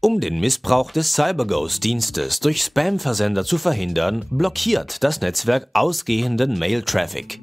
Um den Missbrauch des CyberGhost-Dienstes durch Spam-Versender zu verhindern, blockiert das Netzwerk ausgehenden Mail-Traffic.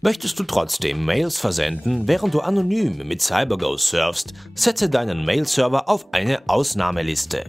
Möchtest du trotzdem Mails versenden, während du anonym mit CyberGhost surfst, setze deinen Mail-Server auf eine Ausnahmeliste.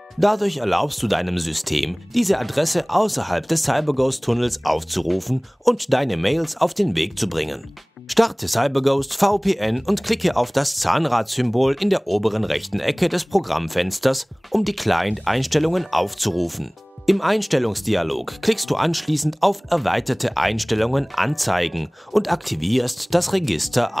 Dadurch erlaubst du deinem System, diese Adresse außerhalb des CyberGhost-Tunnels aufzurufen und deine Mails auf den Weg zu bringen. Starte CyberGhost VPN und klicke auf das Zahnradsymbol in der oberen rechten Ecke des Programmfensters, um die Client-Einstellungen aufzurufen. Im Einstellungsdialog klickst du anschließend auf Erweiterte Einstellungen anzeigen und aktivierst das Register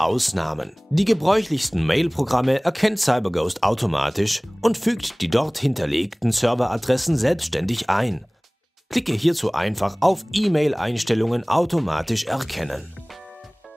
Ausnahmen. Die gebräuchlichsten Mail-Programme erkennt CyberGhost automatisch und fügt die dort hinterlegten Serveradressen selbstständig ein. Klicke hierzu einfach auf E-Mail-Einstellungen automatisch erkennen.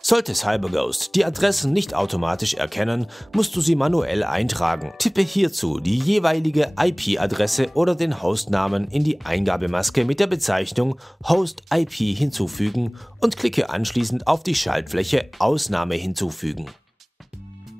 Sollte CyberGhost die Adressen nicht automatisch erkennen, musst du sie manuell eintragen. Tippe hierzu die jeweilige IP-Adresse oder den Hostnamen in die Eingabemaske mit der Bezeichnung Host IP hinzufügen und klicke anschließend auf die Schaltfläche Ausnahme hinzufügen.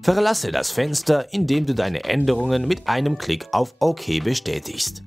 Verlasse das Fenster, indem du deine Änderungen mit einem Klick auf OK bestätigst.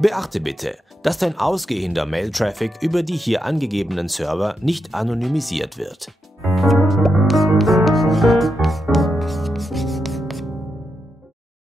Beachte bitte, dass dein ausgehender Mail-Traffic über die hier angegebenen Server nicht anonymisiert wird. thank you